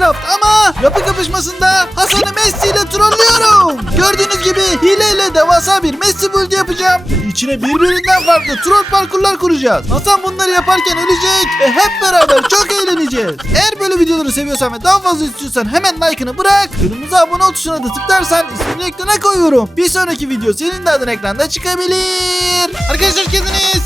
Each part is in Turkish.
Minecraft ama yapı kapışmasında Hasan'ı Messi ile trollüyorum. Gördüğünüz gibi hileyle devasa bir Messi build yapacağım. Ve İçine birbirinden farklı troll parkurlar kuracağız. Hasan bunları yaparken ölecek ve hep beraber çok eğleneceğiz. Eğer böyle videoları seviyorsan ve daha fazla istiyorsan hemen like'ını bırak. Kırmızı abone ol tuşuna da tıklarsan ismini ekrana koyuyorum. Bir sonraki video senin de adın ekranda çıkabilir. Arkadaşlar kendini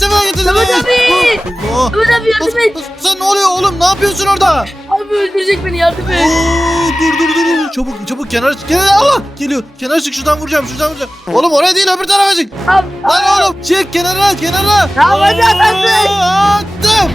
sefa getirdiniz. Samet abi! Allah. Ömer abi yardım et. Sen ne oluyor oğlum? Ne yapıyorsun orada? Abi öldürecek beni yardım et. Oo, dur dur dur dur. Çabuk çabuk kenara çık. Kenara Allah geliyor. Kenara çık şuradan vuracağım şuradan vuracağım. Oğlum oraya değil öbür tarafa çık. Abi, Lan oğlum çık kenara kenara. Atarsın. Aa, Attım.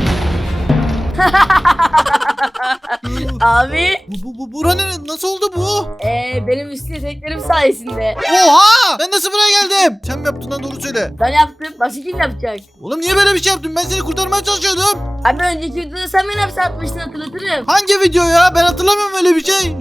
abi bu, bu, bu, bura ne? Nasıl oldu bu? ee, benim üstü yeteneklerim sayesinde. Oha! Ben nasıl buraya geldim? Sen mi yaptın lan doğru söyle. Ben yaptım. Başka kim yapacak? Oğlum niye böyle bir şey yaptın? Ben seni kurtarmaya çalışıyordum. Abi önceki videoda sen beni hapse atmıştın hatırlatırım. Hangi video ya? Ben hatırlamıyorum öyle bir şey.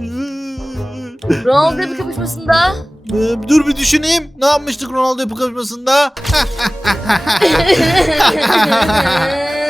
Ronaldo bir kapışmasında. Ee, Dur bir düşüneyim. Ne yapmıştık Ronaldo yapı kapışmasında?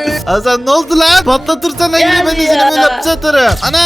Hasan ne oldu lan? Patlatırsan yine ben de seni böyle hapse atarım. Ana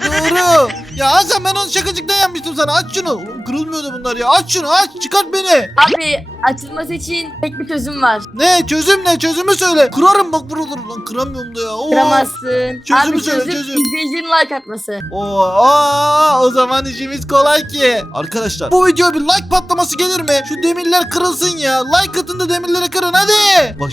doğru. Ya Hasan ben onu şakacıktan yapmıştım sana. Aç şunu. Oğlum kırılmıyordu bunlar ya. Aç şunu aç. Çıkart beni. Abi açılması için tek bir çözüm var. Ne çözüm ne? Çözümü söyle. Kırarım bak buraları. Lan kıramıyorum da ya. Oo. Kıramazsın. Çözümü Abi söyle, çözüm çözüm. izleyicinin like atması. Oo, aa, o zaman işimiz kolay ki. Arkadaşlar bu videoya bir like patlaması gelir mi? Şu demirler kırılsın ya. Like atın da demirleri kırın hadi. Bak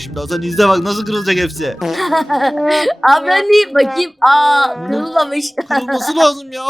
şimdi Hasan izle bak nasıl kırılacak hepsi. Abi ben de bakayım. Aa kırılmamış. Kırılması lazım ya.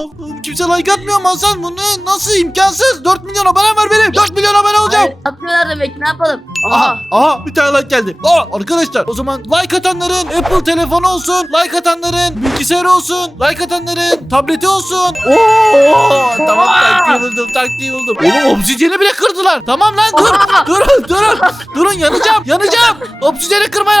Kimse like atmıyor mu Hasan? Bu ne? Nasıl imkansız? 4 milyon abonem var benim. 4 milyon abone olacağım. Hayır, Atmıyorlar demek ne yapalım? Aha, Aha. bir tane like geldi. Aa, arkadaşlar o zaman like atanların Apple telefonu olsun, like atanların bilgisayarı olsun, like atanların tableti olsun. Oo, tamam taktiği buldum, taktiği buldum. Oğlum obsidiyeni bile kırdılar. Tamam lan dur, durun, durun, durun yanacağım, yanacağım. Obsidiyeni kırmayın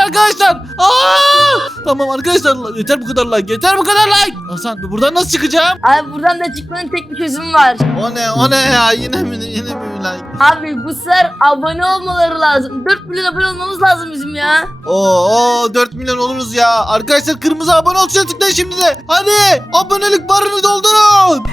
arkadaşlar. Aa, tamam arkadaşlar yeter bu kadar like, yeter bu kadar like. Hasan buradan nasıl çıkacağım? Abi buradan da çıkmanın tek bir çözümü var. O ne, o ne ya? Yine mi, yine mi like? Abi bu sefer abone olmaları lazım. 4 milyon abone olmamız lazım bizim ya. Oo, oo 4 milyon oluruz ya. Arkadaşlar kırmızı abone ol tuşuna tıklayın şimdi de. Hadi abonelik barını doldurun.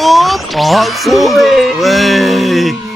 Hop. Aha. Vey.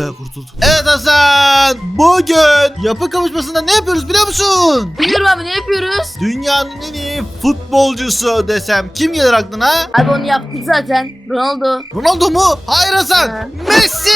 Be kurtulduk. Evet Hasan. Bugün yapı kavuşmasında ne yapıyoruz biliyor musun? Biliyorum abi ne yapıyoruz? Dünyanın en iyi futbolcusu desem kim gelir aklına? Abi onu yaptık zaten. Ronaldo. Ronaldo mu? Hayır Hasan. Ha. Messi.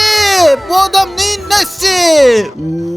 Bu adam neyin nesi?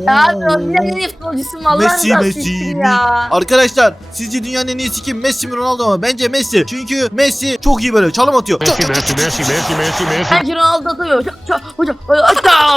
Ya abi o dünyanın en iyi futbolcusu mu? Allah'ını Messi, Messi ya. Arkadaşlar sizce dünyanın en iyisi kim? Messi mi Ronaldo mu? Bence Messi. Çünkü Messi çok iyi böyle çalım atıyor. Messi, Messi, Messi. Messi, Messi, Messi. Sanki Ronaldo atamıyor. Çok çok hocam.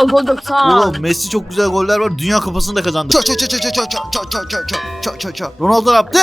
Gol 90. Oğlum Messi çok güzel goller var. Dünya kupasını da kazandı. Çat çat çat çat çat çat çat çat çat çat çat çat çat. Ronaldo ne yaptı?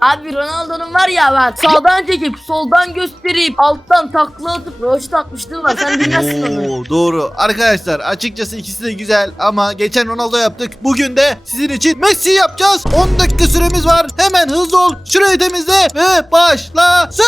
Abi Ronaldo'nun var ya bak sağdan çekip soldan gösterip alttan takla atıp roşt atmışlığı var. Sen bilmezsin onu. Oo, doğru. Arkadaşlar açıkçası ikisi de güzel ama geçen Ronaldo yaptık. Bugün de sizin için Messi yapacağız. 10 dakika süremiz var. Hemen hızlı ol. Şurayı temizle ve başlasın.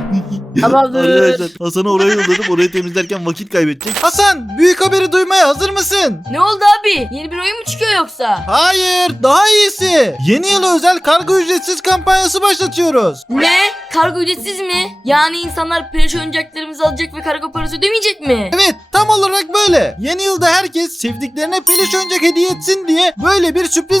Tamamdır. Arkadaşlar Hasan'ı oraya yolladım. Orayı temizlerken vakit kaybedecek. Hasan büyük haberi duymaya hazır mısın? Ne oldu abi? Yeni bir oyun mu çıkıyor yoksa? Hayır daha iyisi. Yeni yıla özel kargo ücretsiz kampanyası başlatıyoruz. Ne? Kargo ücretsiz mi? Yani insanlar peluş oyuncaklarımızı alacak ve kargo parası ödemeyecek mi? Evet tam olarak böyle. Yeni yılda herkes sevdiklerine peluş oyuncak hediye etsin diye böyle bir sürpriz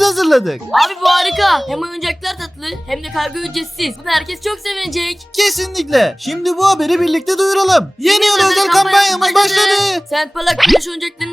hazırladık. Abi bu harika. Hem oyuncaklar tatlı hem de kargo ücretsiz. Bunu herkes çok sevinecek. Kesinlikle. Şimdi bu haberi birlikte duyuralım. Yeni yıl özel kampanyamız başladı. Sen parlak peluş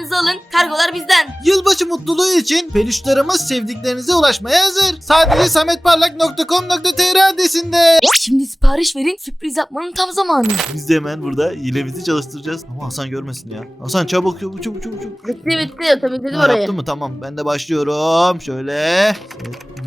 oyuncaklarınızı alın. Kargolar bizden. Yılbaşı mutluluğu için peluşlarımız sevdiklerinize ulaşmaya hazır. Sadece sametparlak.com.tr adresinde. Şimdi sipariş verin. Sürpriz yapmanın tam zamanı. Biz de hemen burada hilemizi çalıştıracağız. Ama Hasan görmesin ya. Hasan çabuk çabuk çabuk çabuk. çabuk. Bitti bitti. Tabii dedim Ha, orayı. yaptın mı? Tamam. Ben de başlıyorum. Şöyle.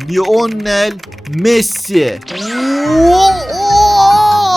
Lionel Messi. Oo, oo,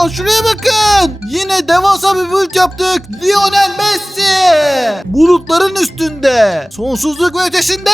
şuraya bakın. Yine devasa bir build yaptık. Lionel Messi. Bulutların üstünde. Sonsuzluk ve ötesinde.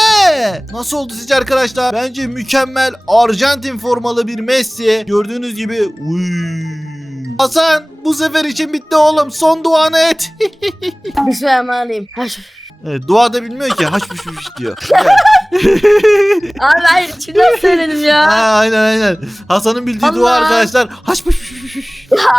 Nasıl oldu sizce arkadaşlar? Bence mükemmel Arjantin formalı bir Messi. Gördüğünüz gibi. Uy. Hasan bu sefer için bitti oğlum. Son duanı et. Bismillahirrahmanirrahim. Ha, şu- Evet, dua da bilmiyor ki haş piş piş diyor. Evet. Abi hayır içimden söyledim Ha, ya. aynen aynen. Hasan'ın bildiği dua Allah. arkadaşlar. Haş pış.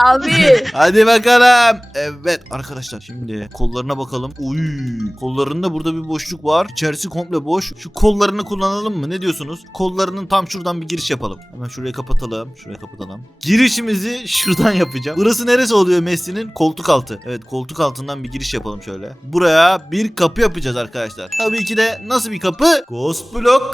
abi. Hadi bakalım. Evet arkadaşlar şimdi kollarına bakalım. Uy, kollarında burada bir boşluk var. İçerisi komple boş. Şu kollarını kullanalım mı? Ne diyorsunuz? Kollarının tam şuradan bir giriş yapalım. Hemen şurayı kapatalım. Şurayı kapatalım. Girişimizi şuradan yapacağım. Burası neresi oluyor Messi'nin? Koltuk altı. Evet koltuk altından bir giriş yapalım şöyle. Buraya bir kapı yapacağız arkadaşlar. Tabii ki de nasıl bir kapı? Ghost Block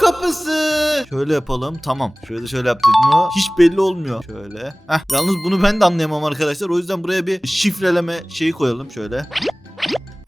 kapısı. Şöyle yapalım. Tamam. Şöyle şöyle yaptık mı? Hiç belli olmuyor. Şöyle. Heh. Yalnız bunu ben de anlayamam arkadaşlar. O yüzden buraya bir şifreleme şeyi koyalım şöyle.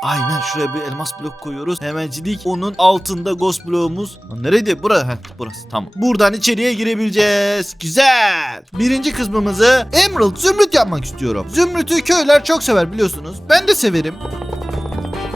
Aynen şuraya bir elmas blok koyuyoruz. Hemencilik onun altında ghost bloğumuz. Lan Nereydi? Burası. Heh, burası. Tamam. Buradan içeriye girebileceğiz. Güzel. Birinci kısmımızı Emerald zümrüt yapmak istiyorum. Zümrütü köyler çok sever biliyorsunuz. Ben de severim.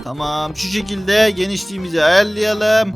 Tamam şu şekilde genişliğimizi ayarlayalım.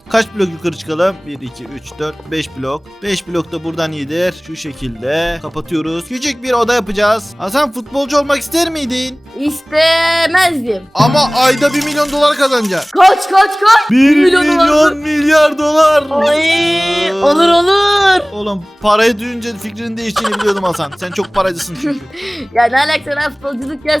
Kaç blok yukarı çıkalım? 1, 2, 3, 4, 5 blok. 5 blok da buradan iyidir. Şu şekilde kapatıyoruz. Küçük bir oda yapacağız. Hasan futbolcu olmak ister miydin? İstemezdim. Ama ayda 1 milyon dolar kazanacak. Kaç kaç kaç. 1 milyon milyon, dolar. milyar dolar. Ay, olur olur. Oğlum parayı duyunca fikrin değiştiğini biliyordum Hasan. Sen çok paracısın çünkü. Ya ne alakası var futbolculuk ya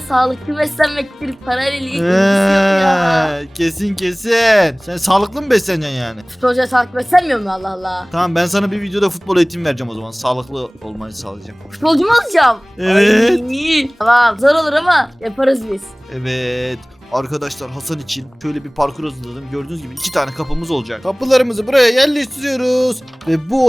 sağlıklı beslenmektir. Parayla ilgili yok ya. Ee, kesin kesin. Sen sağlıklı mı besleneceksin yani? Futbolcuya sağlıklı beslenmiyor mu Allah Allah? Tamam ben sana bir videoda futbol eğitimi vereceğim o zaman. Sağlıklı olmayı sağlayacağım. Futbolcu mu olacağım? Evet. Ay, tamam zor olur ama yaparız biz. Evet. Arkadaşlar Hasan için şöyle bir parkur hazırladım. Gördüğünüz gibi iki tane kapımız olacak. Kapılarımızı buraya yerleştiriyoruz. Ve bu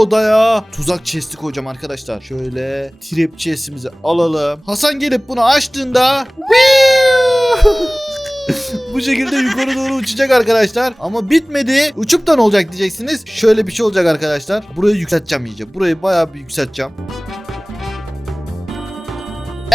odaya tuzak chest'i koyacağım arkadaşlar. Şöyle trap chest'imizi alalım. Hasan gelip bunu açtığında bu şekilde yukarı doğru uçacak arkadaşlar. Ama bitmedi. Uçup da ne olacak diyeceksiniz. Şöyle bir şey olacak arkadaşlar. Burayı yükselteceğim iyice. Burayı bayağı bir yükselteceğim.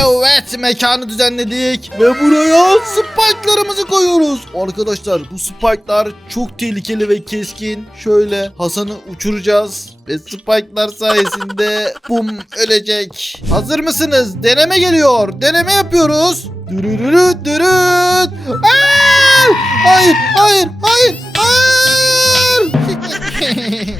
Evet mekanı düzenledik ve buraya spike'larımızı koyuyoruz. Arkadaşlar bu spike'lar çok tehlikeli ve keskin. Şöyle Hasan'ı uçuracağız ve spike'lar sayesinde bum ölecek. Hazır mısınız? Deneme geliyor. Deneme yapıyoruz. Dürürürü dürüt. Hayır hayır hayır hayır.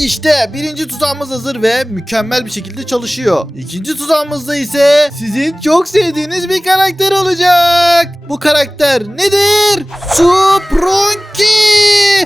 İşte birinci tuzağımız hazır ve mükemmel bir şekilde çalışıyor. İkinci tuzağımızda ise sizin çok sevdiğiniz bir karakter olacak. Bu karakter nedir? Suprunki.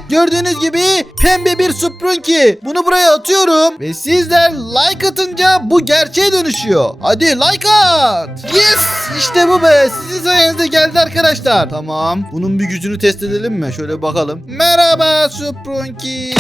Gördüğünüz gibi pembe bir Suprunki. Bunu buraya atıyorum ve sizler like atınca bu gerçeğe dönüşüyor. Hadi like at. Yes işte bu be. Sizin sayenizde geldi arkadaşlar. Tamam. Bunun bir gücünü test edelim mi? Şöyle bakalım. Merhaba Suprunki.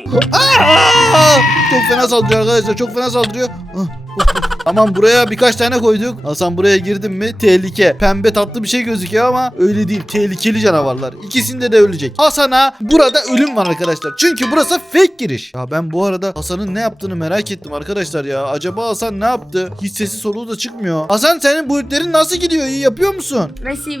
Aa! Çok fena saldırıyor arkadaşlar. Çok fena saldırıyor. Ah, Tamam buraya birkaç tane koyduk. Hasan buraya girdim mi tehlike. Pembe tatlı bir şey gözüküyor ama öyle değil. Tehlikeli canavarlar. İkisinde de ölecek. Hasan'a burada ölüm var arkadaşlar. Çünkü burası fake giriş. Ya ben bu arada Hasan'ın ne yaptığını merak ettim arkadaşlar ya. Acaba Hasan ne yaptı? Hiç sesi soluğu da çıkmıyor. Hasan senin bu ülklerin nasıl gidiyor? İyi yapıyor musun? Messi'yi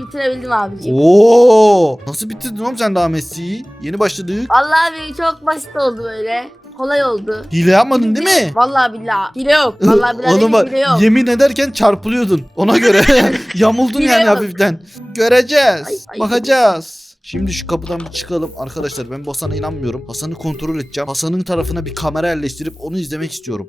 bitirebildim abicim. Oo! Nasıl bitirdin oğlum sen daha Messi'yi? Yeni başladık. Vallahi abi çok basit oldu böyle. Kolay oldu. Hile yapmadın değil mi? Vallahi billahi. Hile yok. Vallahi billahi Oğlum bak hile yok. yemin ederken çarpılıyordun. Ona göre yamuldun Hile yani yok. hafiften. Göreceğiz. Ay, ay. Bakacağız. Şimdi şu kapıdan bir çıkalım. Arkadaşlar ben bu Hasan'a inanmıyorum. Hasan'ı kontrol edeceğim. Hasan'ın tarafına bir kamera yerleştirip onu izlemek istiyorum.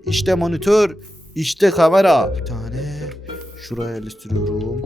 İşte monitör. işte kamera. Bir tane şuraya yerleştiriyorum.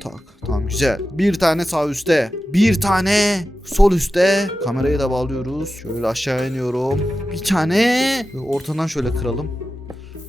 Tak. Tamam güzel. Bir tane sağ üstte. Bir tane sol üstte. Kamerayı da bağlıyoruz. Şöyle aşağı iniyorum. Bir tane. Ortadan şöyle kıralım.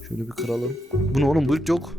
Şöyle bir kıralım. Bu ne oğlum bu yok.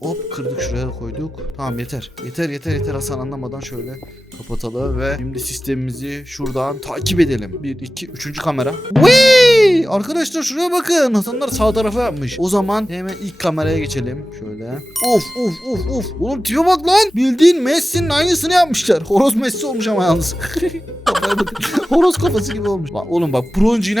Hop kırdık şuraya koyduk. Tamam yeter. Yeter yeter yeter Hasan anlamadan şöyle kapatalım ve şimdi sistemimizi şuradan takip edelim. 1 2 3. kamera. Vay! Arkadaşlar şuraya bakın. Hasanlar sağ tarafa yapmış. O zaman hemen ilk kameraya geçelim. Şöyle. Of of of of. Oğlum tipe bak lan. Bildiğin Messi'nin aynısını yapmışlar. Horoz Messi olmuş ama yalnız. Horoz kafası gibi olmuş. Bak oğlum bak yine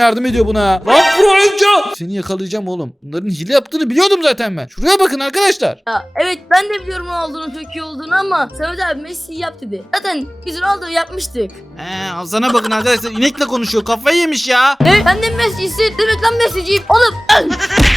yardım ediyor buna. Lan oyuncu! Seni yakalayacağım oğlum. Bunların hile yaptığını biliyordum zaten ben. Şuraya bakın arkadaşlar. Ya, evet ben de biliyorum Ronaldo'nun çok iyi olduğunu ama Samet abi Messi yap dedi. Zaten biz Ronaldo'yu yapmıştık. He Hasan'a bakın arkadaşlar inekle konuşuyor kafayı yemiş ya. Ne? Sen de Messi'sin. Demek lan Messi'ciyim. Oğlum.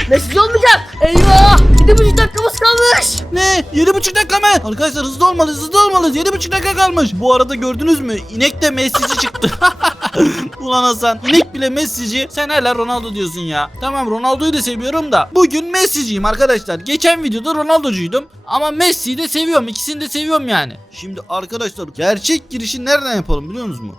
Messi olmayacak. Eyvah. Bir buçuk dakikamız kalmış. Ne? Yedi buçuk dakika mı? Arkadaşlar hızlı olmalıyız hızlı olmalıyız. Yedi buçuk dakika kalmış. Bu arada gördünüz mü? İnek de Messi'ci çıktı. Ulan Hasan inek bile Messi'ci. Sen hala Ronaldo diyorsun ya. Tamam Ronaldo'yu da seviyorum da. Bugün Messi'ciyim arkadaşlar. Geçen videoda Ronaldo'cuydum. Ama Messi'yi de seviyorum. İkisini de seviyorum yani. Şimdi arkadaşlar gerçek girişi nereden yapalım biliyor musunuz mu?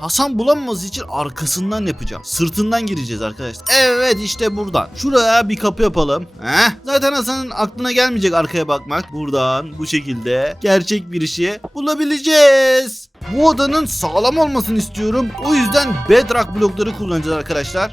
Hasan bulamaması için arkasından yapacağım. Sırtından gireceğiz arkadaşlar. Evet işte buradan. Şuraya bir kapı yapalım. Heh. Zaten Hasan'ın aklına gelmeyecek arkaya bakmak. Buradan bu şekilde gerçek bir işi bulabileceğiz. Bu odanın sağlam olmasını istiyorum. O yüzden bedrock blokları kullanacağız arkadaşlar.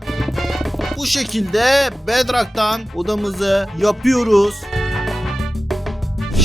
Bu şekilde bedrock'tan odamızı yapıyoruz.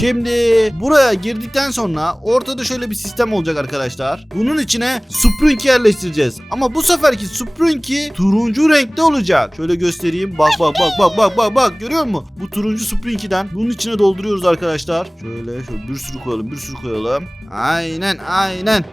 Şimdi buraya girdikten sonra ortada şöyle bir sistem olacak arkadaşlar. Bunun içine Sprink yerleştireceğiz. Ama bu seferki Sprinki turuncu renkte olacak. Şöyle göstereyim. Bak bak bak bak bak bak bak görüyor musun? Bu turuncu Sprinki'den bunun içine dolduruyoruz arkadaşlar. Şöyle şöyle bir sürü koyalım bir sürü koyalım. Aynen aynen.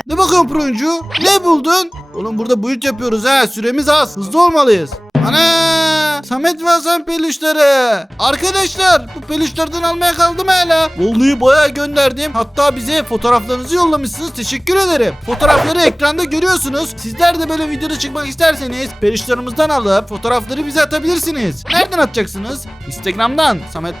Ne bakıyorsun turuncu? Ne buldun? Oğlum burada build yapıyoruz ha. Süremiz az. Hızlı olmalıyız. Ana! Samet ve Hasan peluşları. Arkadaşlar bu peluşlardan almaya kaldım hala. Vallahi bayağı gönderdim. Hatta bize fotoğraflarınızı yollamışsınız. Teşekkür ederim. Fotoğrafları ekranda görüyorsunuz. Sizler de böyle videoda çıkmak isterseniz peluşlarımızdan alıp fotoğrafları bize atabilirsiniz. Nereden atacaksınız? Instagram'dan. Samet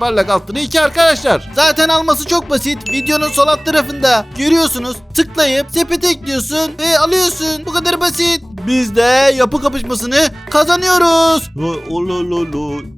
Parlak altına iki arkadaşlar. Zaten alması çok basit. Videonun sol alt tarafında görüyorsunuz. Tıklayıp sepete ekliyorsun ve alıyorsun. Bu kadar basit. Biz de yapı kapışmasını kazanıyoruz. Allah.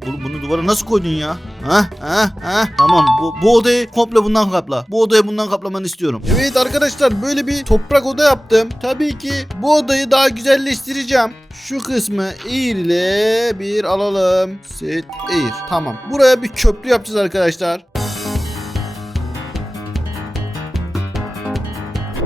Oğlum bunu duvara nasıl koydun ya? Ha ha ha. Tamam bu, bu odayı komple bundan kapla. Bu odayı bundan kaplamanı istiyorum. Evet arkadaşlar böyle bir toprak oda yaptım. Tabii ki bu odayı daha güzelleştireceğim. Şu kısmı eğir ile bir alalım. Set eğir. Tamam. Buraya bir köprü yapacağız arkadaşlar.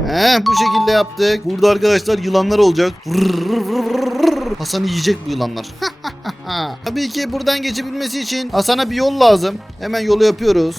He, bu şekilde yaptık. Burada arkadaşlar yılanlar olacak. Hasan'ı yiyecek bu yılanlar. Tabii ki buradan geçebilmesi için Hasan'a bir yol lazım. Hemen yolu yapıyoruz.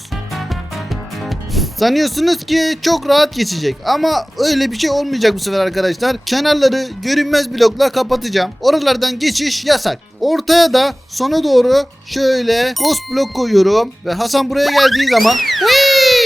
Sanıyorsunuz ki çok rahat geçecek ama öyle bir şey olmayacak bu sefer arkadaşlar. Kenarları görünmez blokla kapatacağım. Oralardan geçiş yasak. Ortaya da sona doğru şöyle ghost blok koyuyorum ve Hasan buraya geldiği zaman!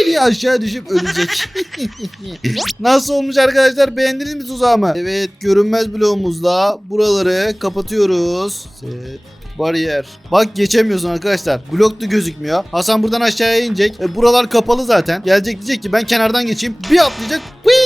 Diye aşağı düşüp ölecek. Nasıl olmuş arkadaşlar beğendiniz mi tuzağımı? Evet görünmez bloğumuzla buraları kapatıyoruz. Set bariyer. Bak geçemiyorsun arkadaşlar. Blok da gözükmüyor. Hasan buradan aşağıya inecek. E, buralar kapalı zaten. Gelecek diyecek ki ben kenardan geçeyim. Bir atlayacak. Whee!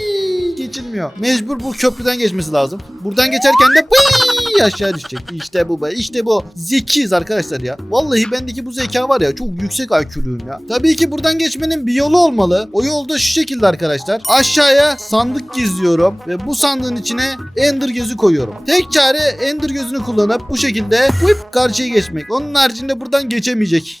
Geçilmiyor. Mecbur bu köprüden geçmesi lazım. Buradan geçerken de Whee! aşağı düşecek. İşte bu be. İşte bu. Zekiyiz arkadaşlar ya. Vallahi bendeki bu zeka var ya çok yüksek IQ'luyum ya. Tabii ki buradan geçmenin bir yolu olmalı. O yol da şu şekilde arkadaşlar. Aşağıya sandık gizliyorum ve bu sandığın içine Ender gözü koyuyorum. Tek çare Ender gözünü kullanıp bu şekilde whip karşıya geçmek. Onun haricinde buradan geçemeyecek.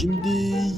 Şimdi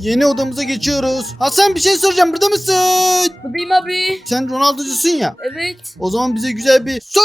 yeni odamıza geçiyoruz. Hasan bir şey soracağım. Burada mısın? Buradayım abi. Sen Ronaldo'cusun ya. Evet. O zaman bize güzel bir su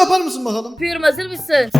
yapar mısın bakalım? Yapıyorum hazır mısın?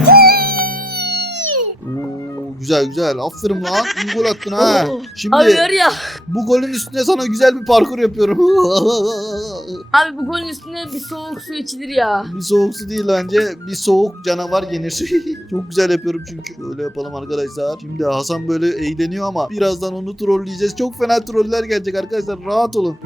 Oo, güzel güzel. Aferin lan. İyi gol attın ha. Oo. Şimdi Abi var ya. bu golün üstüne sana güzel bir parkur yapıyorum. Abi bu golün üstüne bir soğuk su içilir ya. bir soğuk su değil bence. Bir soğuk canavar yenir. Çok güzel yapıyorum çünkü. Şöyle yapalım arkadaşlar. Şimdi Hasan böyle eğleniyor ama birazdan onu trolleyeceğiz. Çok fena troller gelecek arkadaşlar. Rahat olun.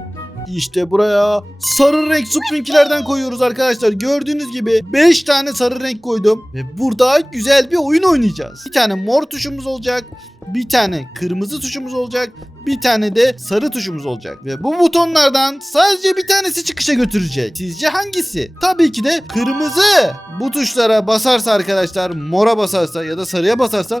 İşte buraya sarı renk sprinkilerden koyuyoruz arkadaşlar. Gördüğünüz gibi 5 tane sarı renk koydum. Ve burada güzel bir oyun oynayacağız. Bir tane mor tuşumuz olacak. Bir tane kırmızı tuşumuz olacak. Bir tane de sarı tuşumuz olacak. Ve bu butonlardan sadece bir tanesi çıkışa götürecek. Sizce hangisi? Tabii ki de kırmızı. Bu tuşlara basarsa arkadaşlar mora basarsa ya da sarıya basarsa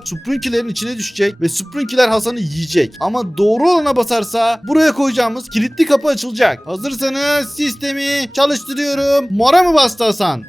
Sprinkilerin içine düşecek ve Sprinkiler Hasan'ı yiyecek. Ama doğru olana basarsa buraya koyacağımız kilitli kapı açılacak. Hazırsanız sistemi çalıştırıyorum. Mora mı bastı Hasan?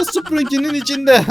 Hıı! Sprunky'nin içinde.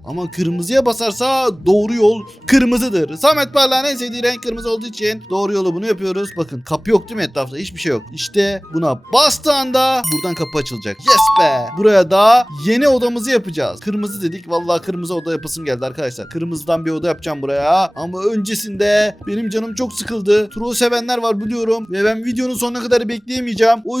Ama kırmızıya basarsa doğru yol kırmızıdır. Samet Parlak'ın en sevdiği renk kırmızı olduğu için doğru yolu bunu yapıyoruz. Bakın kapı yok değil mi etrafta? Hiçbir şey yok. İşte buna bastığı anda buradan kapı açılacak. Yes be. Buraya da yeni odamızı yapacağız. Kırmızı dedik. Vallahi kırmızı oda yapasım geldi arkadaşlar. Kırmızıdan bir oda yapacağım buraya. Ama öncesinde benim canım çok sıkıldı. Troll sevenler var biliyorum. Ve ben videonun sonuna kadar bekleyemeyeceğim. O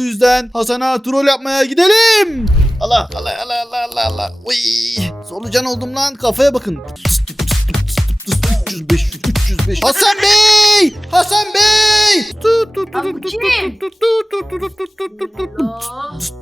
yüzden Hasan'a troll yapmaya gidelim. Allah Allah Allah Allah Allah Allah. Uy. Solucan oldum lan. Kafaya bakın. 300 500 305 Hasan Bey! Hasan Bey! Lan bu kim?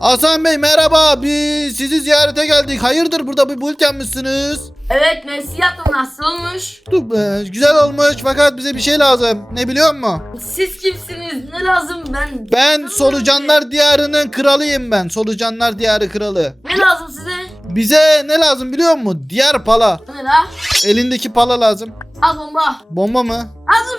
Aa, Hasan Bey merhaba. Biz sizi ziyarete geldik. Hayırdır burada bir bulut yapmışsınız? Evet Messi yaptım nasıl olmuş? Dur be, Güzel olmuş fakat bize bir şey lazım. Ne biliyor musun? Siz kimsiniz? Ne lazım ben? Ben Solucanlar Diyarı'nın kralıyım ben. Solucanlar Diyarı kralı. Ne lazım size? Bize ne lazım biliyor musun? Diğer pala. Ne la? Elindeki pala lazım. Al bomba. Bomba mı? Dur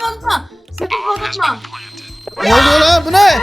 patlatma. Sakın patlatma. Ne oluyor lan bu ne?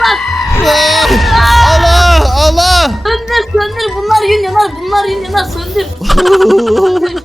Allah Allah. Söndür söndür bunlar gün yanar bunlar gün yanar söndür.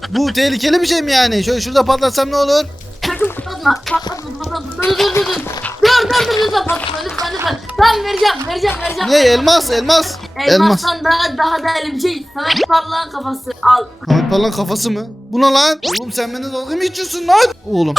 bu tehlikeli bir şey mi yani? Şöyle şurada patlatsam ne olur? Sakın patlatma patlatma patlatma dur dur dur dur. Dur lütfen lütfen. Tamam vereceğim vereceğim vereceğim. Ne elmas elmas. Elmas. Elmastan daha daha değerli bir şey. Samet Parlak'ın kafası al. Ahmet Parlak'ın kafası mı? Bu ne lan? Oğlum sen beni dalga mı geçiyorsun lan? Oğlum.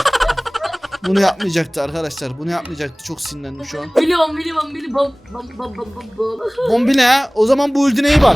Bunu yapmayacaktı arkadaşlar. Bunu yapmayacaktı. Çok sinirlendim şu an. Biliyorum biliyorum biliyorum. Bam bam bam bam bam bam. Bombi ne ha? O zaman bu öldüğüne iyi bak.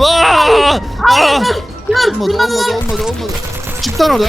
Aa! Aa! Dur Olmadı olmadı olmadı olmadı. Çık lan oradan.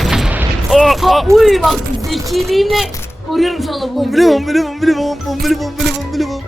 Ha uy bak zekiliğimle koruyorum şu anda bu. Bombili bombili bombili bom bombili bombili bombili bom.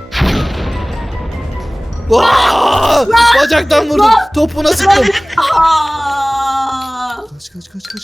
Aa! Bacaktan vurdum. Topuna sıktım. Kaç kaç kaç kaç kaç.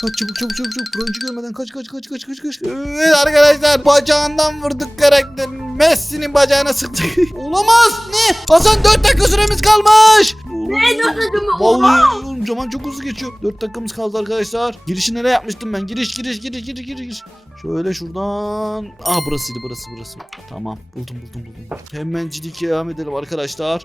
Kaç çabuk çabuk çabuk çabuk. Broncu görmeden kaç kaç kaç kaç kaç kaç. Evet arkadaşlar bacağından vurduk karakterin. Messi'nin bacağına sıktık. Olamaz. Ne? Hasan 4 dakika süremiz kalmış. Ne dört dakika mı? Vallahi oğlum zaman çok hızlı geçiyor. 4 dakikamız kaldı arkadaşlar. Girişi nereye yapmıştım ben? Giriş giriş giriş giriş giriş. Şöyle şuradan. Ah burasıydı burası burası. Tamam buldum buldum buldum. Hemencilik devam edelim arkadaşlar.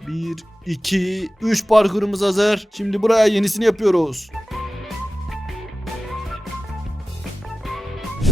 1, 2, 3 parkurumuz hazır. Şimdi buraya yenisini yapıyoruz.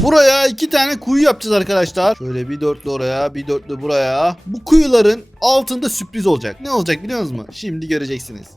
Buraya iki tane kuyu yapacağız arkadaşlar. Şöyle bir dörtlü oraya, bir dörtlü buraya. Bu kuyuların altında sürpriz olacak. Ne olacak biliyor musunuz? Şimdi göreceksiniz.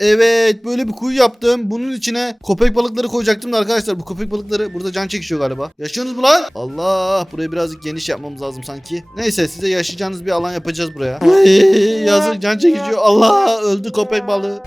Evet böyle bir kuyu yaptım. Bunun içine köpek balıkları koyacaktım da arkadaşlar bu köpek balıkları burada can çekişiyor galiba. Yaşıyorsunuz mu lan? Allah burayı birazcık geniş yapmamız lazım sanki. Neyse size yaşayacağınız bir alan yapacağız buraya. Ay, yazık can çekişiyor. Allah öldü köpek balığı.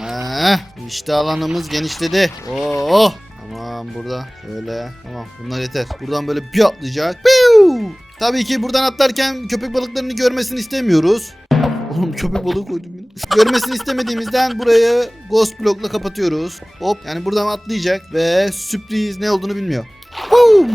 Heh, işte alanımız genişledi. Oh. Tamam burada şöyle. Tamam bunlar yeter. Buradan böyle bir atlayacak. Piu! Tabii ki buradan atlarken köpek balıklarını görmesini istemiyoruz. Oğlum köpek balığı koydum yine. Görmesini istemediğimizden burayı ghost blockla kapatıyoruz. Hop yani buradan atlayacak ve sürpriz ne olduğunu bilmiyor. Boom!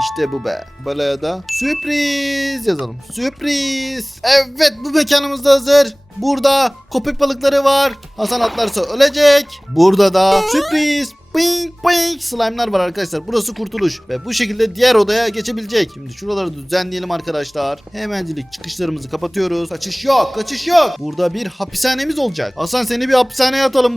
İşte bu be. Balaya da sürpriz yazalım. Sürpriz. Evet bu mekanımız da hazır. Burada köpek balıkları var. Hasan atlarsa ölecek. Burada da sürpriz. Ping ping slime'lar var arkadaşlar. Burası kurtuluş. Ve bu şekilde diğer odaya geçebilecek. Şimdi şuraları düzenleyelim arkadaşlar. Hemencilik çıkışlarımızı kapatıyoruz. Kaçış yok. Kaçış yok. Burada bir hapishanemiz olacak. Hasan seni bir hapishaneye atalım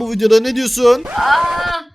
bu videoda. Ne diyorsun?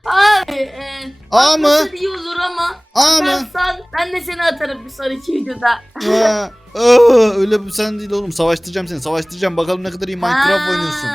Aa, abi, e, A mı? iyi olur ama. A mı? Atarsan ben de seni atarım bir sonraki videoda. Ha, aa, öyle bir sen değil oğlum. Savaştıracağım seni. Savaştıracağım. Bakalım ne kadar iyi Minecraft Ha. oynuyorsun.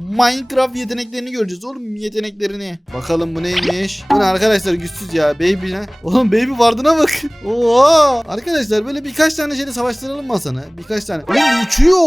Minecraft yeteneklerini göreceğiz oğlum yeteneklerini. Bakalım bu neymiş? Bu ne arkadaşlar güçsüz ya baby ne? Oğlum baby vardığına bak. Oo! Arkadaşlar böyle birkaç tane şeyle savaştıralım mı Hasan'ı? Birkaç tane. Oğlum uçuyor.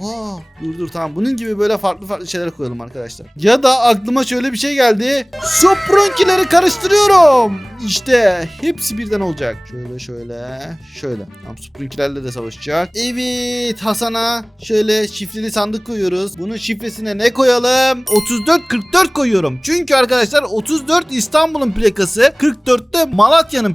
Oha. Dur dur tamam bunun gibi böyle farklı farklı şeyler koyalım arkadaşlar. Ya da aklıma şöyle bir şey geldi. Supronkileri karıştırıyorum. İşte hepsi birden olacak. Şöyle şöyle şöyle. Tamam Supronkilerle de savaşacak. Evet Hasan'a şöyle şifreli sandık koyuyoruz. Bunun şifresine ne koyalım? 3444 koyuyorum. Çünkü arkadaşlar 34 İstanbul'un plakası, 44 de Malatya'nın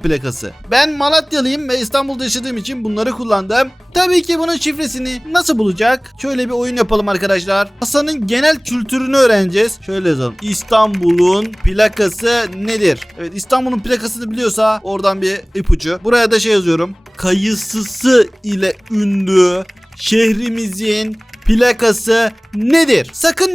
plakası. Ben Malatyalıyım ve İstanbul'da yaşadığım için bunları kullandım. Tabii ki bunun şifresini nasıl bulacak? Şöyle bir oyun yapalım arkadaşlar. Hasan'ın genel kültürünü öğreneceğiz. Şöyle yazalım. İstanbul'un plakası nedir? Evet İstanbul'un plakasını biliyorsa oradan bir ipucu. Buraya da şey yazıyorum. kayısısı ile ünlü şehrimizin plakası nedir? Sakın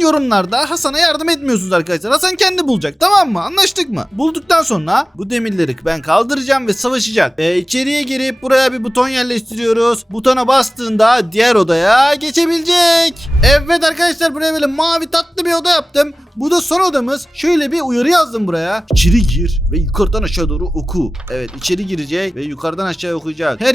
yorumlarda Hasan'a yardım etmiyorsunuz arkadaşlar. Hasan kendi bulacak tamam mı? Anlaştık mı? Bulduktan sonra bu demirleri ben kaldıracağım ve savaşacak. Ee, içeriye girip buraya bir buton yerleştiriyoruz. Butona bastığında diğer odaya geçebilecek. Evet arkadaşlar buraya böyle mavi tatlı bir oda yaptım. Bu da son odamız. Şöyle bir uyarı yazdım buraya. İçeri gir ve yukarıdan aşağı doğru oku. Evet içeri girecek ve yukarıdan aşağı okuyacak. Her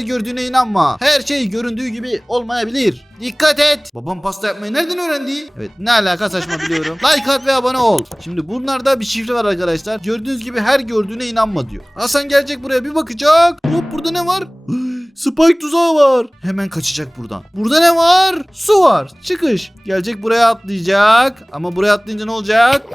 gördüğüne inanma. Her şey göründüğü gibi olmayabilir. Dikkat et. Babam pasta yapmayı nereden öğrendi? Evet ne alaka saçma biliyorum. Like at ve abone ol. Şimdi bunlarda bir şifre var arkadaşlar. Gördüğünüz gibi her gördüğüne inanma diyor. Hasan gelecek buraya bir bakacak. Hop burada ne var? Spike tuzağı var. Hemen kaçacak buradan. Burada ne var? Su var. Çıkış. Gelecek buraya atlayacak. Ama buraya atlayınca ne olacak?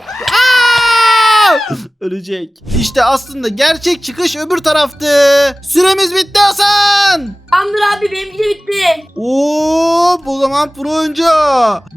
Ölecek. İşte aslında gerçek çıkış öbür taraftı. Süremiz bitti Hasan. Tamamdır abi benimki de bitti. Oo, o zaman pro oyuncu.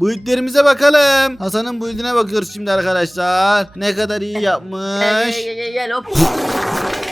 Build'lerimize bakalım. Hasan'ın build'ine bakıyoruz şimdi arkadaşlar. Ne kadar iyi Gel yapmış. gel gel gel, gel hop.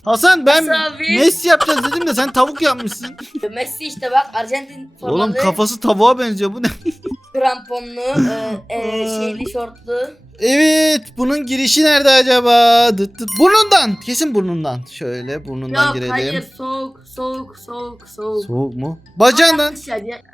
Hasan ben abi. Messi yapacağız dedim de sen tavuk yapmışsın. Messi işte bak Arjantin formalı. Oğlum kafası tavuğa benziyor bu ne? Kramponlu, e, e, şeyli şortlu. Evet bunun girişi nerede acaba? Dıt dıt. Burnundan. Kesin burnundan. Şöyle burnundan Yok girelim. hayır soğuk soğuk soğuk soğuk. Soğuk mu? Bacağından.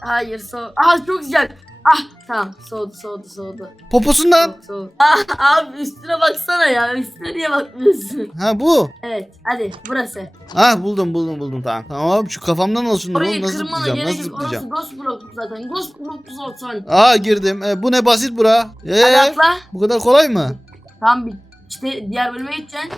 Hayır soğuk. Ah çok sıcak. Ah tamam soğudu soğudu soğudu. Poposundan. Soğuk soğuk. Ah abi üstüne baksana ya. Üstüne niye bakmıyorsun? Ha bu. Evet hadi burası. Ha buldum buldum buldum tamam. Tamam şu kafamdan olsun. Orayı Nasıl kırmana zıplayacağım? gerek Nasıl yok. Orası zıplayacağım? ghost block zaten. Ghost block zaten. Aa girdim. E, bu ne basit bura. Hadi Ee, atla. bu kadar kolay mı? Tamam bir işte diğer bölüme geçeceksin.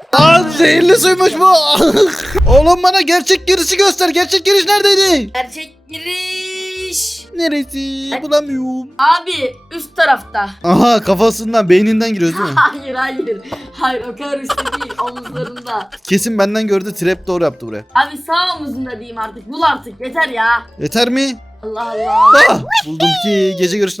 Aa zehirli suymuş bu. Oğlum bana gerçek girişi göster. Gerçek giriş neredeydi? Gerçek giriş. Neresi? Bulamıyorum. Abi üst tarafta. Aha kafasından beyninden giriyoruz değil mi? Hayır hayır. Hayır o kadar üstte değil omuzlarında. Kesin benden gördü trap doğru yaptı buraya. Abi sağ omuzunda diyeyim artık. Bul artık yeter ya. Yeter mi? Allah Allah. Ah, buldum ki gece görüş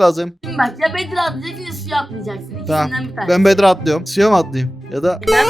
lazım. Şimdi bak ya Bedir atlayacaksın ya suya atlayacaksın. İkisinden Tamam. bir tane. Ben bedre atlıyorum. Suya mı atlayayım? Ya da Ben...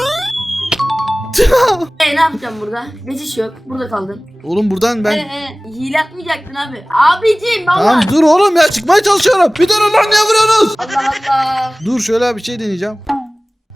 e, ne yapacağım burada? Geçiş yok. Burada kaldın. oğlum buradan Ben... E, e, hile yapmayacaktın abi. Abicim valla. Tamam dur oğlum ya çıkmaya çalışıyorum. Bir tane lan niye vuruyorsunuz? Allah Allah. Dur şöyle bir şey deneyeceğim.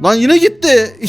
Lan yine gitti.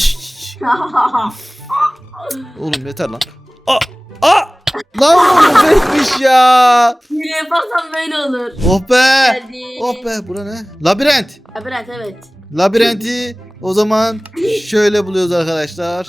oğlum yeter lan. Aa! Aa! Lan bu bekmiş ya. hile yaparsan böyle olur. Oh be. Geldi. Oh be bura ne? Labirent. Labirent evet. Labirenti o zaman şöyle buluyoruz arkadaşlar.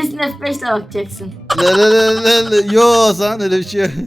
Kesin F5 ile bakacaksın. La la la la la. Yo sen öyle bir şey yok.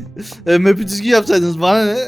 E, Map'i düzgün yapsaydınız bana ne?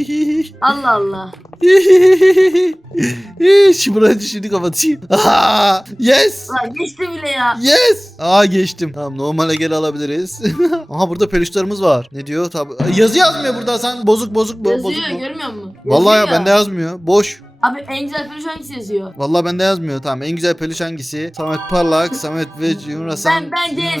Allah Allah. Burayı şimdi kapatayım. Aa, yes. Ulan geçti bile ya. Yes. Aa geçtim. Tamam normale geri alabiliriz. Aha burada peluşlarımız var. Ne diyor? Tabi yazı yazmıyor burada sen. Bozuk bozuk bu. Yazıyor Bozuk bu. görmüyor musun? Vallahi ya Yazıyor. bende yazmıyor. Boş. Abi en güzel peluş hangisi yazıyor? Vallahi bende yazmıyor. Tamam en güzel peluş hangisi? Samet Parlak, Samet ve Cumhur Hasan. Ben bence en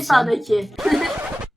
sağdaki.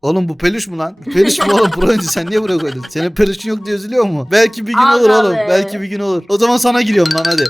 Oğlum bu peluş mu lan? Peluş mu oğlum? Oyuncu sen niye buraya koydun? Senin peluşun yok diye üzülüyor mu? Belki bir gün Abi olur oğlum. abi. Belki bir gün olur. O zaman sana giriyorum lan hadi.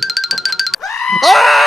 Aa!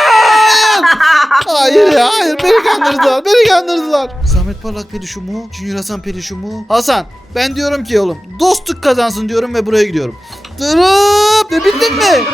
Hayır ya hayır beni kandırdılar beni kandırdılar. Samet Parlak peluşu mu? Junior Hasan peluşu mu? Hasan ben diyorum ki oğlum dostluk kazansın diyorum ve buraya gidiyorum. Dırıp ne bildin mi?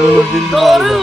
Oğlum bildim Doğru.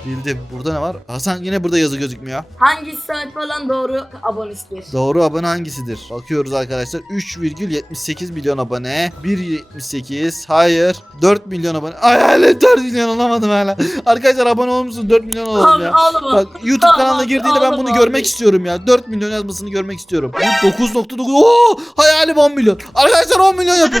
Bildim. Burada ne var? Hasan yine burada yazı gözükmüyor. Hangisi Samet falan doğru abonesiktir? Doğru abone hangisidir? Bakıyoruz arkadaşlar. 3,78 milyon abone. 1,78. Hayır. 4 milyon abone. Ay hala 4 milyon olamadım hala. Arkadaşlar abone olur musun? 4 milyon olalım Abi ya. ağlama. Bak YouTube kanalına girdiğinde ben bunu ağlama görmek abi. istiyorum ya. 4 milyon yazmasını görmek istiyorum. Bu 9.9. Oo! Hayalim 10 milyon. Arkadaşlar 10 milyon yapın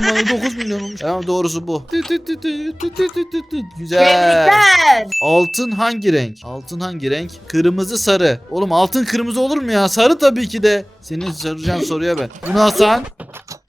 bana. 9 milyon olmuş. Tamam doğrusu bu. Tü tü tü tü tü tü tü tü tü. Güzel. Tebrikler. Altın hangi renk? Altın hangi renk? Kırmızı sarı. Oğlum altın kırmızı olur mu ya? Sarı tabii ki de. Senin soracağın soruya ben. Bunu Hasan.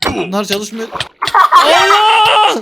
Bunlar çalışmıyor. Allah!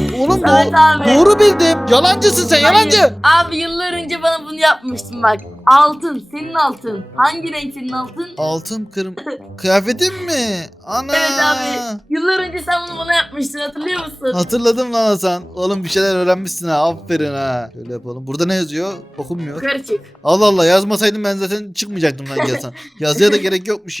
Oğlum Evet do- abi. doğru bildim. Yalancısın sen yalancı. Hayır. Abi yıllar önce bana bunu yapmıştın bak. Altın. Senin altın. Hangi renk senin altın? Altın kırm... Kıyafetim mi? Ana. Evet abi. Yıllar önce sen bunu bana yapmıştın hatırlıyor musun? Hatırladım lan Hasan. Oğlum bir şeyler öğrenmişsin ha. Aferin ha. Şöyle yapalım. Burada ne yazıyor? Okunmuyor. Yukarı çık. Allah Allah yazmasaydım ben zaten çıkmayacaktım sanki Hasan. Yazıya da gerek yokmuş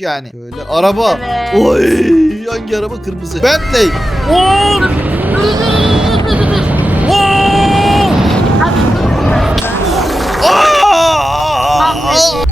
yani. Şöyle araba. Evet. Oy hangi araba kırmızı? Bentley. Aa!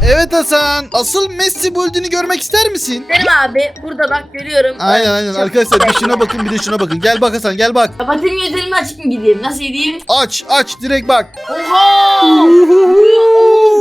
Evet Hasan. Asıl Messi build'ini görmek ister misin? Derim abi burada bak görüyorum. Aynen aynen Çok arkadaşlar bir şuna bakın bir de şuna bakın. Gel bak Hasan gel bak. Kapatayım gözlerimi açık mı gideyim? Nasıl gideyim? Aç aç direkt bak. Oha!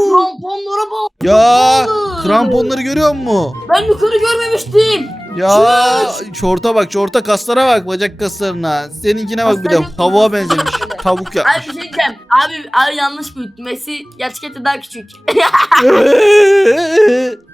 Kramponlara bak. Ya kramponları görüyor musun? Ben yukarı görmemiştim. Ya şorta bak şorta kaslara bak bacak kaslarına. Seninkine bak bir Kaslar de yok tavuğa benzemiş. Tavuk Abi yapmış. bir şey diyeceğim. Abi, abi yanlış büyüttüm. Messi gerçekten daha küçük.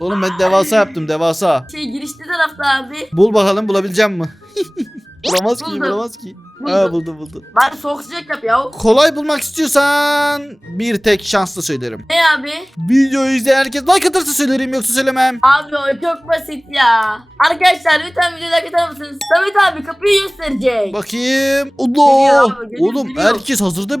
Oğlum ben devasa yaptım devasa. şey girişte tarafta abi. Bul bakalım bulabileceğim mi? bulamaz ki Buldum. bulamaz ki. Ha buldum buldum. Bari soğuk sıcak yap ya. Kolay bulmak istiyorsan bir tek şanslı söylerim. Ne abi? Videoyu izleyen herkes like atarsa söylerim yoksa söylemem. Abi o çok basit ya. Arkadaşlar lütfen videoya like atar mısınız? Samet abi kapıyı gösterecek. Bakayım. Geliyor Allah. abi, geliyor, Oğlum geliyor. herkes hazırda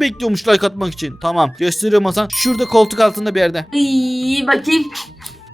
bekliyormuş like atmak için. Tamam gösteriyorum Hasan. Şurada koltuk altında bir yerde. İyi bakayım.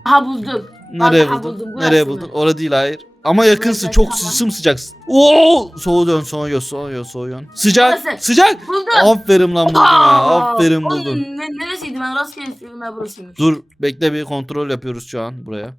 Ha buldum. Nereye buldun? buldum, burası Nereye mı? buldun? Orada değil hayır. Ama yakınsın. Çok tamam. sımsıcaksın. Oo! Soğuyorsun, soğuyor, soğuyor, soğuyorsun. Sıcak, Burası. sıcak. Buldum. Aferin lan buldun. Aa, Aferin oğlum, buldun. Ne, neresiydi ben rastgele istedim ben burasıymış. Dur bekle bir kontrol yapıyoruz şu an buraya.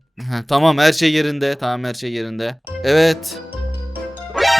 Tamam her şey yerinde. Tamam her şey yerinde. Evet.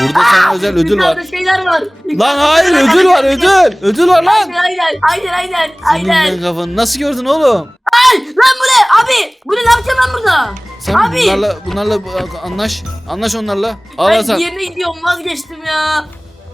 Burada sana özel ödül var. Yukarıda şeyler var. Lan hayır ödül var ödül. Ödül var lan. Aynen aynen aynen aynen Senin aynen. ben kafanı nasıl gördün oğlum? Ay, lan bu ne abi? Bu ne ne yapacağım ben burada? Sen Abi. bunlarla bunlarla bu- anlaş. Anlaş onlarla. Al ben Hasan. yerine gidiyorum vazgeçtim ya.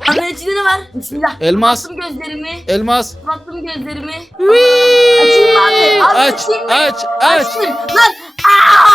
Anne içinde ne var? Bismillah. Elmas. Kapattım gözlerimi. Elmas. Kapattım gözlerimi. Açayım abi. abi Aç açayım mı? aç aç. Açtım. Lan. Aaa.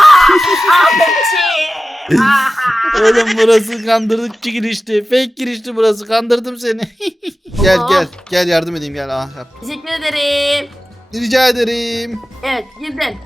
Oğlum burası kandırdıkçı girişti. Fake girişti burası. Kandırdım seni. gel gel. Gel yardım edeyim gel. Ah, yap. Teşekkür ederim. Rica ederim. Evet girdin.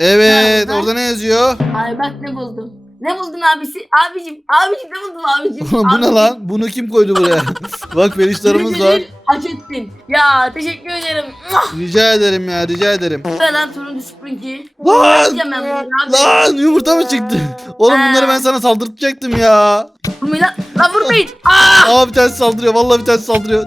Evet Nerede? orada ne yazıyor? Ay bak ne buldum. Ne buldun abisi? Abicim, abicim ne buldun abicim? Oğlum bu ne Abicim, lan? Bunu kim koydu buraya? Bak pelişlerimiz var. ödül Hak ettin. Ya teşekkür ederim. Muah! Rica ederim ya rica ederim. Ver lan turuncu springi. Lan! Yiyeceğim ben bunu abi. Lan yumurta mı çıktı? Oğlum bunları Ha. ben sana saldırtacaktım ya. Vurmayın lan. Lan vurmayın. Aa! Aa bir tanesi saldırıyor. Vallahi bir tanesi saldırıyor.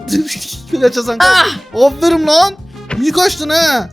kaç Hasan kaç. Ah! Aferin lan. İyi kaçtın ha.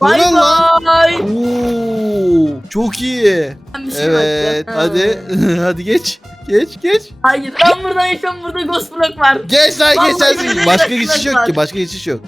Bay lan? bay. Oo, çok iyi. Ben bir şey Evet bakacağım. hadi hadi geç. Geç geç. Hayır ben buradan yaşam burada ghost block var. Geç lan Vallahi geçersin. billahi Başka geçmez geçiş yok var. ki. Başka geçiş yok.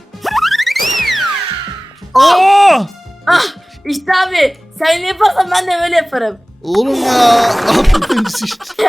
Aa! Ah işte abi sen ne yaparsan ben de böyle yaparım. Oğlum ya. Aferin işte.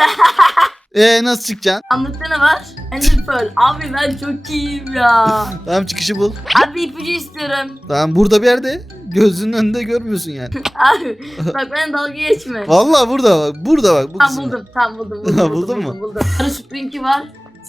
Eee nasıl çıkacaksın? Anlıkta ne var? Ender Pearl. Abi ben çok iyiyim ya. Tamam çıkışı bul. Abi ipucu istiyorum. Tamam burada bir yerde. Gözünün önünde görmüyorsun yani. Abi bak ben dalga geçme. Vallahi burada bak. Burada bak. Bu kısımda. buldum. Tamam buldum. buldum, Ha, buldum, buldun mu? buldum, buldum. Sarı springi var.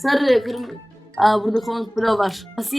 Sarı, kırmızı. Aa burada kontrol var. Nasıl?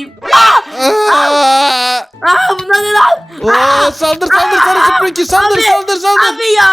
Aa! Aa bunlar ne lan? Oo, saldır saldır sarı sprinki saldır Abi, saldır saldır. Abi ya.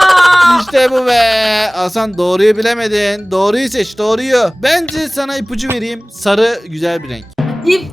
İşte bu be. Hasan doğruyu bilemedin. Doğruyu seç doğruyu. Bence sana ipucu vereyim. Sarı güzel bir renk. Dip.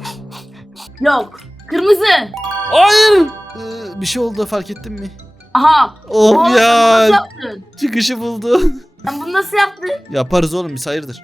Yok. Kırmızı. Hayır. Ee, bir şey oldu fark ettin mi? Aha. Of Oğlum, Sen bunu ya. nasıl yaptın? Çıkışı buldu. Sen bunu nasıl yaptın? Yaparız oğlum biz hayırdır.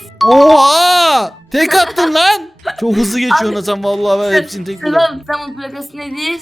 Sürpriz. Oha! Tek attın lan. Çok hızlı geçiyorsun Hasan vallahi ben hepsini tek. Selam. Tamam plakası nedir?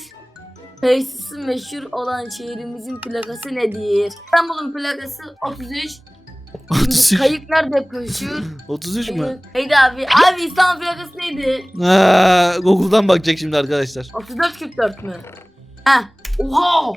Kayısısı meşhur olan şehrimizin plakası nedir? İstanbul'un plakası 33. Şimdi 33. kayık nerede koşuyor? 33 mü? Neydi abi? Abi İstanbul plakası neydi? Ha, Google'dan bakacak şimdi arkadaşlar. 34 44 mü? Heh. Oha!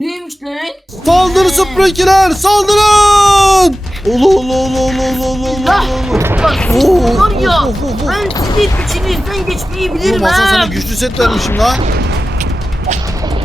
Neymiş lan? Saldırı Sprinkiler saldırın! Ulu ulu ulu ulu ulu ulu ulu. Bak siz Oo, var ya. of, of, of. Ben sizin içinizden geçmeyi Oğlum bilirim Hasan sana ha. güçlü set vermişim lan.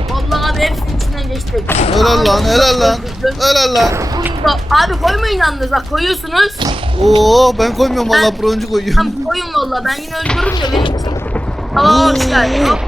Vallahi abi hepsinin içinden geçtik. Helal lan helal lan. Helal lan. Bunu da abi koymayın yalnız bak koyuyorsunuz. Oo ben koymuyorum valla broncu koyuyorum. Tam koyun valla ben yine öldürürüm de benim için. Tamam hoş geldin. Hop.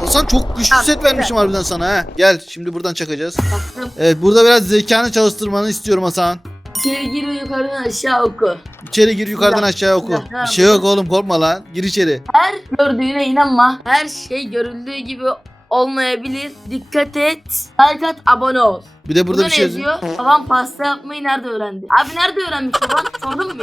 Hasan çok güçlü Tamam, set vermişim harbiden sana ha. Gel şimdi buradan çakacağız. Baktım. Evet burada biraz zekanı çalıştırmanı istiyorum Hasan. İçeri gir ve yukarıdan aşağı oku. İçeri gir yukarıdan Güzel, aşağı oku. güzel, Bir tamam. şey yok oğlum korkma lan. Gir içeri. Her gördüğüne inanma. Her şey görüldüğü gibi olmayabilir. Dikkat et. Like at, abone ol. Bir de burada Burada bir şey yazıyor? Babam pasta yapmayı nerede öğrendi? Abi nerede öğrenmiş babam? Sordun mu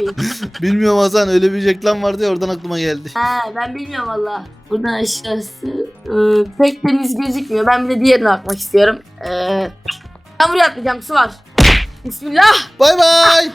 hiç? Bilmiyorum Hasan öyle bir reklam vardı ya oradan aklıma geldi. Ha ben bilmiyorum valla. Buradan aşağısı e, pek temiz gözükmüyor. Ben bir de diğerine bakmak istiyorum. E, ben buraya atlayacağım su var. Bismillah. Bay bay.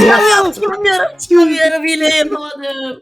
Çıkamıyorum çıkamıyorum. Çıkamıyorum bile yapamadım.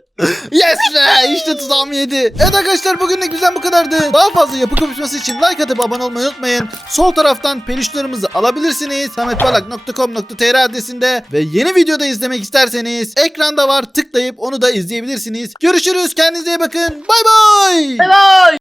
yes be işte tuzağım yedi. Evet arkadaşlar bugünlük bizden bu kadardı. Daha fazla yapı kapışması için like atıp abone olmayı unutmayın. Sol taraftan peluşlarımızı alabilirsiniz. sametbalak.com.tr adresinde ve yeni videoda izlemek isterseniz ekranda var tıklayıp onu da izleyebilirsiniz. Görüşürüz kendinize iyi bakın. Bay bay. Bay bay.